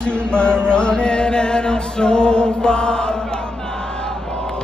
to my running and I'm so far from my wall.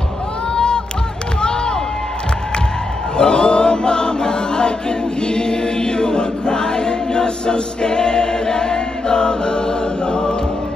Oh, mama, I can hear you are crying. You're so scared and all alone.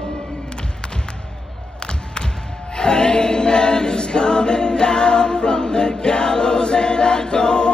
Hangman is coming down from the gallows and I don't